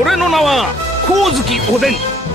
俺の名は光月おでん。